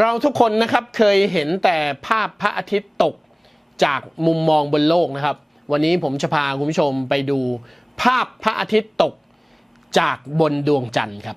เราทุกคนนะครับเคยเห็นแต่ภาพพระอาทิตย์ตกจากมุมมองบนโลกนะครับ วันนี้ผมจะพาคุณผู้ชมไปดู ภาพพระอาทิตย์ตกจากบนดวงจันทร์ครับ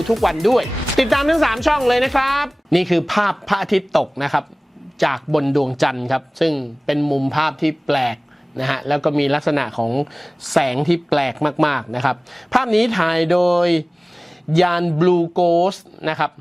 ทุกวันด้วย ติดตามทั้ง 3 ช่องเลยนะครับ นี่คือภาพพระอาทิตย์ตกนะครับ จากบนดวงจันทร์ครับ ซึ่งเป็นมุมภาพที่แปลกนะฮะแล้วก็มีลักษณะของแสงที่แปลกมากๆนะครับ ภาพนี้ถ่ายโดยยาน Blue Ghost นะครับ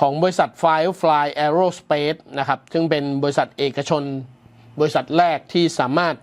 ของบริษัท Firefly Aerospace นะครับ ซึ่งเป็นบริษัทเอกชน บริษัทแรกที่สามารถ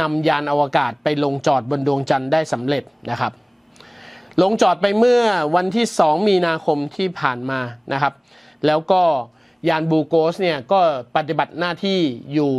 นำยานอวกาศไปลงจอดบนดวงจันทร์ได้สำเร็จนะครับ ลงจอดไปเมื่อวันที่ 2 มีนาคมที่ผ่านมานะครับ แล้วก็ยานบูโกสเนี่ยก็ปฏิบัติหน้าที่อยู่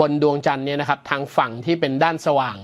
บนดวงจันทร์เนี่ยนะครับทางฝั่งที่เป็นด้านสว่าง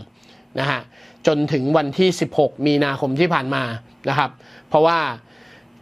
นะฮะจนถึงวันที่ 16 มีนาคมที่ผ่านมานะครับ เพราะว่า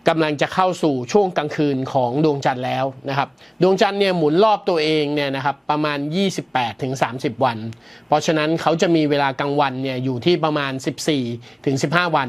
กำลังจะเข้าสู่ช่วงกลางคืนของดวงจันทร์แล้วนะครับ ดวงจันทร์เนี่ยหมุนรอบตัวเองเนี่ยนะครับประมาณ 28ถึง30วัน เพราะฉะนั้นเขาจะมีเวลากลางวันเนี่ยอยู่ที่ประมาณ 14ถึง15วัน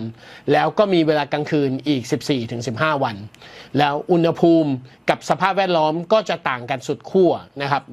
แล้วก็มีเวลากลางคืนอีก 14ถึง15วัน แล้วอุณหภูมิกับสภาพแวดล้อมก็จะต่างกันสุดขั้วนะครับ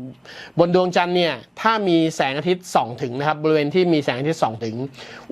บนดวงจันทร์เนี่ยถ้ามีแสงอาทิตย์ส่องถึงนะครับบริเวณที่มีแสงอาทิตย์ส่องถึง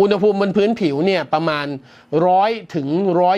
อุณหภูมิบนพื้นผิวเนี่ยประมาณ 100ถึง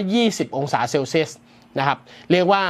120 องศาเซลเซียสนะครับเรียกว่า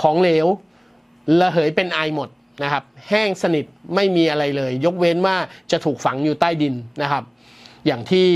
ของเหลวระเหยเป็นไอหมดนะครับแห้งสนิทไม่มีอะไรเลย ยกเว้นว่าจะถูกฝังอยู่ใต้ดินนะครับ อย่างที่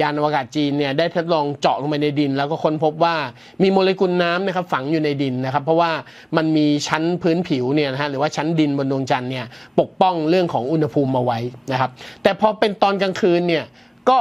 ยานอวกาศจีนเนี่ยได้ทดลองเจาะลงไปในดิน แล้วก็ค้นพบว่ามีโมเลกุลน้ำนะครับฝังอยู่ในดินนะครับ เพราะว่ามันมีชั้นพื้นผิวเนี่ยนะฮะหรือว่าชั้นดินบนดวงจันทร์เนี่ยปกป้องเรื่องของอุณหภูมิมาไว้นะครับ แต่พอเป็นตอนกลางคืนเนี่ยก็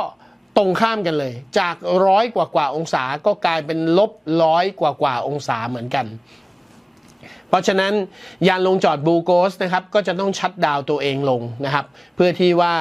ตรงข้ามกันเลย จากร้อยกว่ากว่าองศาก็กลายเป็นลบร้อยกว่ากว่าองศาเหมือนกัน เพราะฉะนั้นยานลงจอดบูโกสนะครับก็จะต้องชัดดาวตัวเองลงนะครับ เพื่อที่ว่า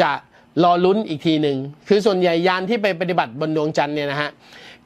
จะรอลุ้นอีกทีหนึ่งคือส่วนใหญ่ยานที่ไปปฏิบัติบนดวงจันทร์เนี่ยนะฮะ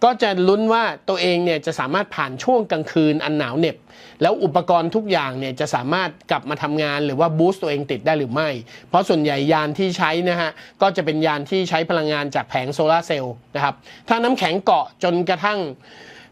ก็จะลุ้นว่าตัวเองเนี่ยจะสามารถผ่านช่วงกลางคืนอันหนาวเหน็บ แล้วอุปกรณ์ทุกอย่างเนี่ยจะสามารถกลับมาทำงานหรือว่าบูสต์ตัวเองติดได้หรือไม่ เพราะส่วนใหญ่ยานที่ใช้นะฮะก็จะเป็นยานที่ใช้พลังงานจากแผงโซลาร์เซลล์นะครับถ้าน้ำแข็งเกาะจนกระทั่ง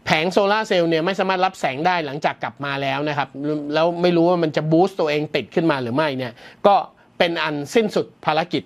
แผงโซลาร์เซลล์เนี่ยไม่สามารถรับแสงได้หลังจากกลับมาแล้วนะครับ แล้วไม่รู้ว่ามันจะบูสต์ตัวเองติดขึ้นมาหรือไม่เนี่ยก็เป็นอันสิ้นสุดภารกิจ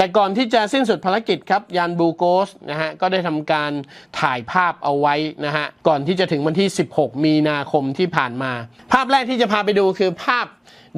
แต่ก่อนที่จะสิ้นสุดภารกิจครับยานบูโกสนะฮะก็ได้ทำการถ่ายภาพเอาไว้นะฮะก่อนที่จะถึงวันที่ 16 มีนาคมที่ผ่านมา ภาพแรกที่จะพาไปดูคือภาพ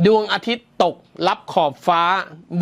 ดวงอาทิตย์ตกรับขอบฟ้า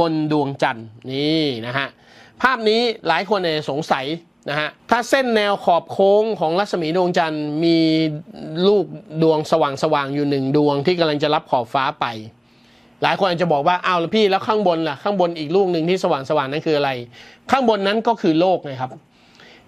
บนดวงจันทร์นี่นะฮะภาพนี้หลายคนเนี่ยสงสัยนะฮะถ้าเส้นแนวขอบโค้งของรัศมีดวงจันทร์มีลูกดวงสว่างๆอยู่หนึ่งดวงที่กำลังจะรับขอบฟ้าไป หลายคนอาจจะบอกว่าอ้าวแล้วพี่แล้วข้างบนล่ะข้างบนอีกลูกหนึ่งที่สว่างๆนั้นคืออะไร ข้างบนนั้นก็คือโลกไงครับ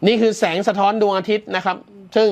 นี่คือแสงสะท้อนดวงอาทิตย์นะครับ ซึ่ง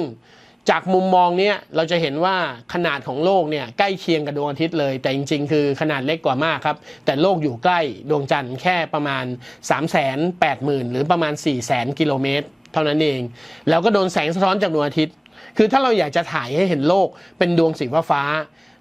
จากมุมมองเนี้ยเราจะเห็นว่าขนาดของโลกเนี่ยใกล้เคียงกับดวงอาทิตย์เลย แต่จริง ๆ คือขนาดเล็กกว่ามากครับ แต่โลกอยู่ใกล้ดวงจันทร์แค่ประมาณ 3 8 0 0 0 0 หรือประมาณ 4 0 0 0 0 กิโลเมตร เท่านั้นเอง แล้วก็โดนแสงสะท้อนจากดวงอาทิตย์ คือถ้าเราอยากจะถ่ายให้เห็นโลกเป็นดวงสีฟ้า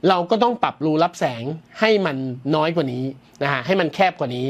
เราก็ต้องปรับรูรับแสงให้มันน้อยกว่านี้นะฮะให้มันแคบกว่านี้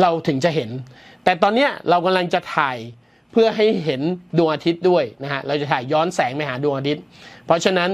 เราถึงจะเห็น แต่ตอนเนี้ยเรากำลังจะถ่ายเพื่อให้เห็นดวงอาทิตย์ด้วยนะฮะเราจะถ่ายย้อนแสงไปหาดวงอาทิตย์ เพราะฉะนั้น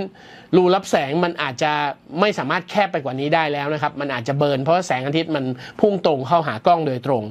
รูรับแสงมันอาจจะไม่สามารถแคบไปกว่านี้ได้แล้วนะครับ มันอาจจะเบิร์นเพราะแสงอาทิตย์มันพุ่งตรงเข้าหากล้องโดยตรง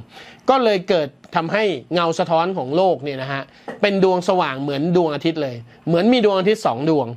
ก็เลยเกิดทำให้เงาสะท้อนของโลกเนี่ยนะฮะเป็นดวงสว่างเหมือนดวงอาทิตย์เลย เหมือนมีดวงอาทิตย์สองดวง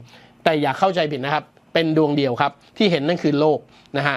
แต่อย่าเข้าใจผิดนะครับ เป็นดวงเดียวครับ ที่เห็นนั่นคือโลกนะฮะ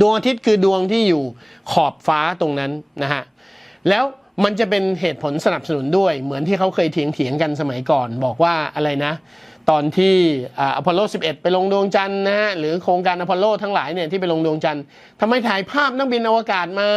ดวงอาทิตย์คือดวงที่อยู่ขอบฟ้าตรงนั้นนะฮะแล้วมันจะเป็นเหตุผลสนับสนุนด้วย เหมือนที่เขาเคยเถียงเถียงกันสมัยก่อน บอกว่าอะไรนะ ตอนที่อพอลโล 11 ไปลงดวงจันทร์นะฮะหรือโครงการอพอลโลทั้งหลายเนี่ยที่ไปลงดวงจันทร์ทำไมถ่ายภาพนักบินอวกาศมา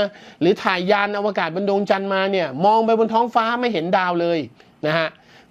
หรือถ่ายยานอวกาศบนดวงจันทร์มาเนี่ยมองไปบนท้องฟ้าไม่เห็นดาวเลยนะฮะ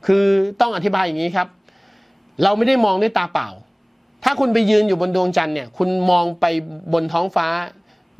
คือต้องอธิบายอย่างนี้ครับ เราไม่ได้มองด้วยตาเปล่า ถ้าคุณไปยืนอยู่บนดวงจันทร์เนี่ย คุณมองไปบนท้องฟ้า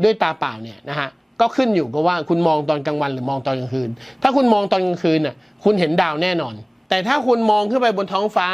ด้วยตาเปล่าเนี่ยนะฮะก็ขึ้นอยู่กับว่าคุณมองตอนกลางวันหรือมองตอนกลางคืน ถ้าคุณมองตอนกลางคืนน่ะคุณเห็นดาวแน่นอน แต่ถ้าคุณมองขึ้นไปบนท้องฟ้า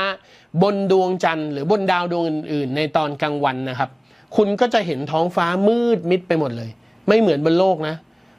บนดวงจันทร์หรือบนดาวดวงอื่น ๆ ในตอนกลางวันนะครับ คุณก็จะเห็นท้องฟ้ามืดมิดไปหมดเลย ไม่เหมือนบนโลกนะ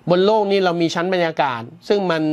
บนโลกนี่เรามีชั้นบรรยากาศ ซึ่งมัน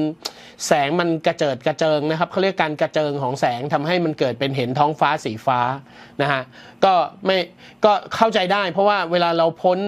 แสงมันกระเจิดกระเจิงนะครับเขาเรียกการกระเจิงของแสงทำให้มันเกิดเป็นเห็นท้องฟ้าสีฟ้านะฮะก็ไม่ก็เข้าใจได้ เพราะว่าเวลาเราพ้น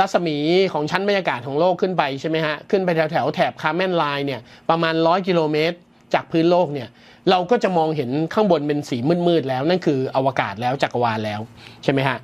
รัศมีของชั้นบรรยากาศของโลกขึ้นไปใช่ไหมฮะขึ้นไปแถวแถวแถบคาร์เมนไลน์เนี่ยประมาณ 100 กิโลเมตร จากพื้นโลกเนี่ยเราก็จะมองเห็นข้างบนเป็นสีมืดๆแล้วนั่นคืออวกาศแล้วจักรวาลแล้วใช่ไหมฮะ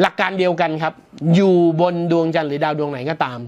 หลักการเดียวกันครับ อยู่บนดวงจันทร์หรือดาวดวงไหนก็ตาม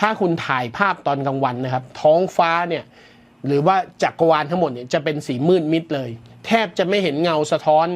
ถ้าคุณถ่ายภาพตอนกลางวันนะครับ ท้องฟ้าเนี่ยหรือว่าจักรวาลทั้งหมดเนี่ยจะเป็นสีมืดมิดเลย แทบจะไม่เห็นเงาสะท้อน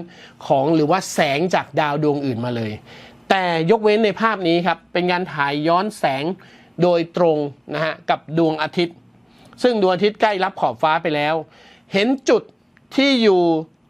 ของหรือว่าแสงจากดาวดวงอื่นมาเลย แต่ยกเว้นในภาพนี้ครับ เป็นการถ่ายย้อนแสงโดยตรงนะฮะกับดวงอาทิตย์ ซึ่งดวงอาทิตย์ใกล้รับขอบฟ้าไปแล้ว เห็นจุดที่อยู่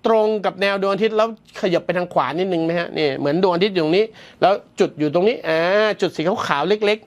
ตรงกับแนวดวงอาทิตย์แล้วขยับไปทางขวานิดนึงไหมฮะนี่เหมือนดวงอาทิตย์อยู่ตรงนี้ แล้วจุดอยู่ตรงนี้อ่าจุดสีขาวๆเล็ก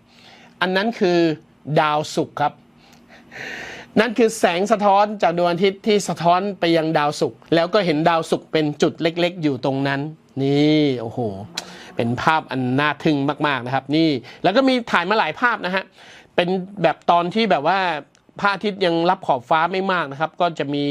อันนั้นคือดาวศุกร์ครับ นั่นคือแสงสะท้อนจากดวงอาทิตย์ที่สะท้อนไปยังดาวศุกร์แล้วก็เห็นดาวศุกร์เป็นจุดเล็ก ๆ อยู่ตรงนั้น นี่โอ้โหเป็นภาพอันน่าทึ่งมาก ๆนะครับ นี่แล้วก็มีถ่ายมาหลายภาพนะฮะเป็นแบบตอนที่แบบว่าพระอาทิตย์ยังรับขอบฟ้าไม่มากนะครับ ก็จะมี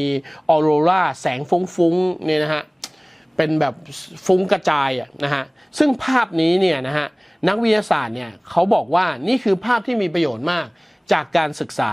ออโรราแสงฟุ้งๆเนี่ยนะฮะเป็นแบบฟุ้งกระจายอะนะฮะซึ่งภาพนี้เนี่ยนะฮะ นักวิทยาศาสตร์เนี่ยเขาบอกว่านี่คือภาพที่มีประโยชน์มากจากการศึกษา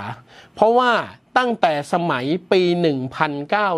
เพราะว่าตั้งแต่สมัยปี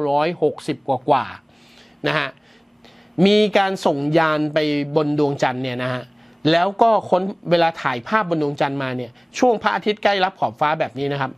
1960 กว่ากว่าๆนะฮะมีการส่งยานไปบนดวงจันทร์เนี่ยนะฮะแล้วก็ค้นเวลาถ่ายภาพบนดวงจันทร์มาเนี่ยช่วงพระอาทิตย์ใกล้รับขอบฟ้าแบบนี้นะครับ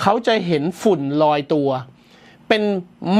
เขาจะเห็นฝุ่นลอยตัว เป็น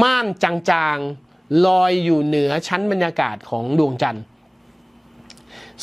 ม่านจางๆลอยอยู่เหนือชั้นบรรยากาศของดวงจันทร์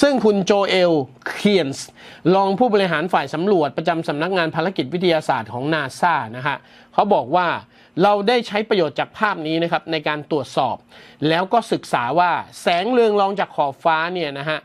ซึ่งคุณโจเอลเคียนส์รองผู้บริหารฝ่ายสำรวจประจำสำนักงานภารกิจวิทยาศาสตร์ของนาซานะฮะเขาบอกว่าเราได้ใช้ประโยชน์จากภาพนี้นะครับในการตรวจสอบ แล้วก็ศึกษาว่าแสงเรืองรองจากขอบฟ้าเนี่ยนะฮะ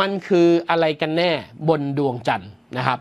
มันคืออะไรกันแน่บนดวงจันทร์นะครับ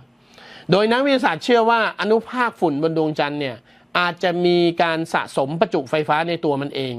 โดยนักวิทยาศาสตร์เชื่อว่าอนุภาคฝุ่นบนดวงจันทร์เนี่ย อาจจะมีการสะสมประจุไฟฟ้าในตัวมันเอง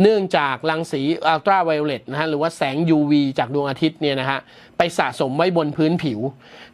เนื่องจากรังสีอัลตราไวโอเลตนะฮะหรือว่าแสง UV จากดวงอาทิตย์เนี่ยนะฮะไปสะสมไว้บนพื้นผิว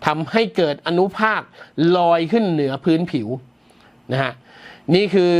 ทำให้เกิดอนุภาคลอยขึ้นเหนือพื้นผิวนะฮะนี่คือ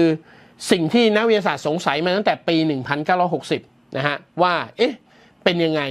สิ่งที่นักวิทยาศาสตร์สงสัยมาตั้งแต่ปี 1960 นะฮะว่าเอ๊ะเป็นยังไง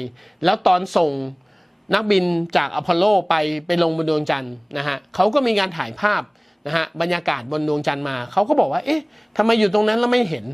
แล้วตอนส่งนักบินจากอพอลโลไปไปลงบนดวงจันทร์นะฮะเขาก็มีการถ่ายภาพ นะฮะบรรยากาศบนดวงจันทร์มาเขาก็บอกว่าเอ๊ะทำไมอยู่ตรงนั้นแล้วไม่เห็น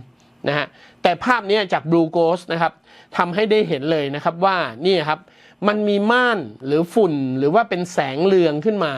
นะฮะแต่ภาพนี้จาก Blue Ghost นะครับทำให้ได้เห็นเลยนะครับว่านี่ครับมันมีม่านหรือฝุ่นหรือว่าเป็นแสงเรืองขึ้นมา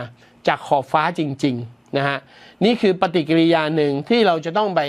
จากขอบฟ้าจริงๆนะฮะนี่คือปฏิกิริยาหนึ่งที่เราจะต้องไป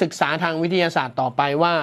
ศึกษาทางวิทยาศาสตร์ต่อไปว่า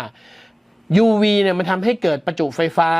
UV เนี่ยมันทำให้เกิดประจุไฟฟ้า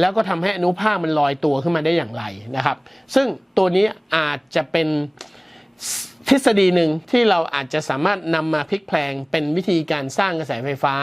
แล้วก็ทำให้อนุภาคมันลอยตัวขึ้นมาได้อย่างไรนะครับ ซึ่งตัวนี้อาจจะเป็น ทฤษฎีหนึ่งที่เราอาจจะสามารถนำมาพลิกแพลงเป็นวิธีการสร้างกระแสไฟฟ้า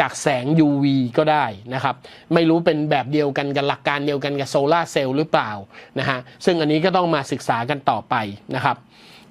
จากแสง UV ก็ได้นะครับ ไม่รู้เป็นแบบเดียวกันกับหลักการเดียวกันกับโซลาเซลล์หรือเปล่านะฮะซึ่งอันนี้ก็ต้องมาศึกษากันต่อไปนะครับ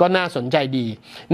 ก็น่าสนใจดี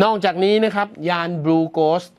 นอกจากนี้นะครับ ยาน Blue Ghost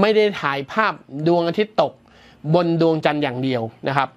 ไม่ได้ถ่ายภาพดวงอาทิตย์ตกบนดวงจันทร์อย่างเดียวนะครับ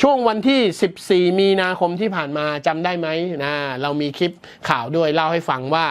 ช่วงวันที่ 14 มีนาคมที่ผ่านมาจำได้ไหมนะเรามีคลิปข่าวด้วยเล่าให้ฟังว่า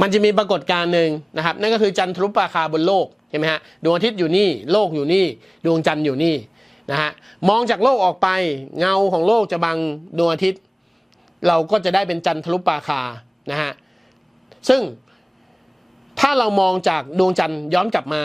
มันจะมีปรากฏการณ์หนึ่งนะครับ นั่นก็คือจันทรุปราคาบนโลกใช่ไหมฮะดวงอาทิตย์อยู่นี่โลกอยู่นี่ ดวงจันทร์อยู่นี่นะฮะมองจากโลกออกไปเงาของโลกจะบังดวงอาทิตย์ เราก็จะได้เป็นจันทรุปราคานะฮะซึ่งถ้าเรามองจากดวงจันทร์ย้อนกลับมา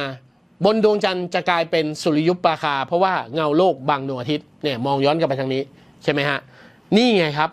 บนดวงจันทร์จะกลายเป็นสุริยุปราคา เพราะว่าเงาโลกบังดวงอาทิตย์เนี่ยมองย้อนกลับไปทางนี้ใช่ไหมฮะนี่ไงครับ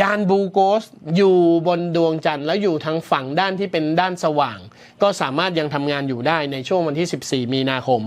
ยานบูโกสอยู่บนดวงจันทร์แล้วอยู่ทางฝั่งด้านที่เป็นด้านสว่าง ก็สามารถยังทำงานอยู่ได้ในช่วงวันที่ 14 มีนาคม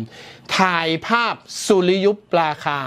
ถ่ายภาพสุริยุปราคา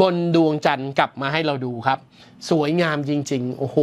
บนดวงจันทร์กลับมาให้เราดูครับ สวยงามจริง ๆ โอ้โห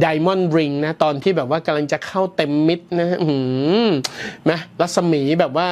ไดมอนด์ริงนะ ตอนที่แบบว่ากำลังจะเข้าเต็มมิดนะหือนะรัศมีแบบว่า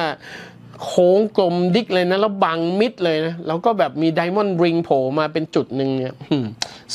โค้งกลมดิกเลยนะ แล้วบังมิดเลยนะ แล้วก็แบบมีไดมอนด์ริงโผล่มาเป็นจุดหนึ่งเนี่ย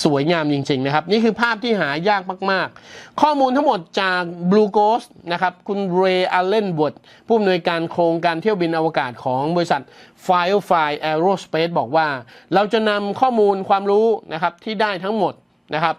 สวยงามจริง ๆ นะครับ นี่คือภาพที่หายากมาก ๆ ข้อมูลทั้งหมดจาก Blue Ghost นะครับ คุณเรย์อัลเลนบดผู้อำนวยการโครงการเที่ยวบินอวกาศของบริษัท Firefly Aerospace บอกว่า เราจะนำข้อมูลความรู้นะครับที่ได้ทั้งหมดนะครับ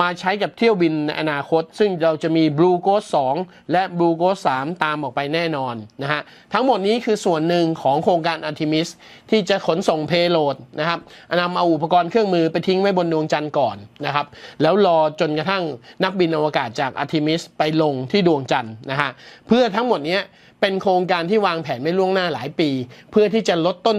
มาใช้กับเที่ยวบินในอนาคต ซึ่งเราจะมี Blue Ghost 2 และ Blue Ghost 3 ตามออกไปแน่นอนนะฮะทั้งหมดนี้คือส่วนหนึ่งของโครงการ Artemis ที่จะขนส่งเพโลดนะครับนำเอาอุปกรณ์เครื่องมือไปทิ้งไว้บนดวงจันทร์ก่อนนะครับแล้วรอจนกระทั่งนักบินอวกาศจาก Artemis ไปลงที่ดวงจันทร์นะฮะเพื่อทั้งหมดนี้ เป็นโครงการที่วางแผนไว้ล่วงหน้าหลายปี เพื่อที่จะลดต้น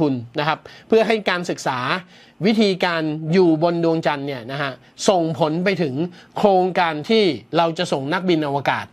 ทุนนะครับ เพื่อให้การศึกษาวิธีการอยู่บนดวงจันทร์เนี่ยนะฮะส่งผลไปถึงโครงการที่เราจะส่งนักบินอวกาศ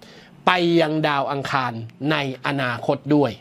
ไปยังดาวอังคารในอนาคตด้วย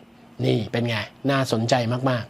นี่เป็นไง น่าสนใจมาก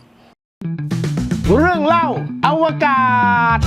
ๆ เรื่องเล่าอวกาศ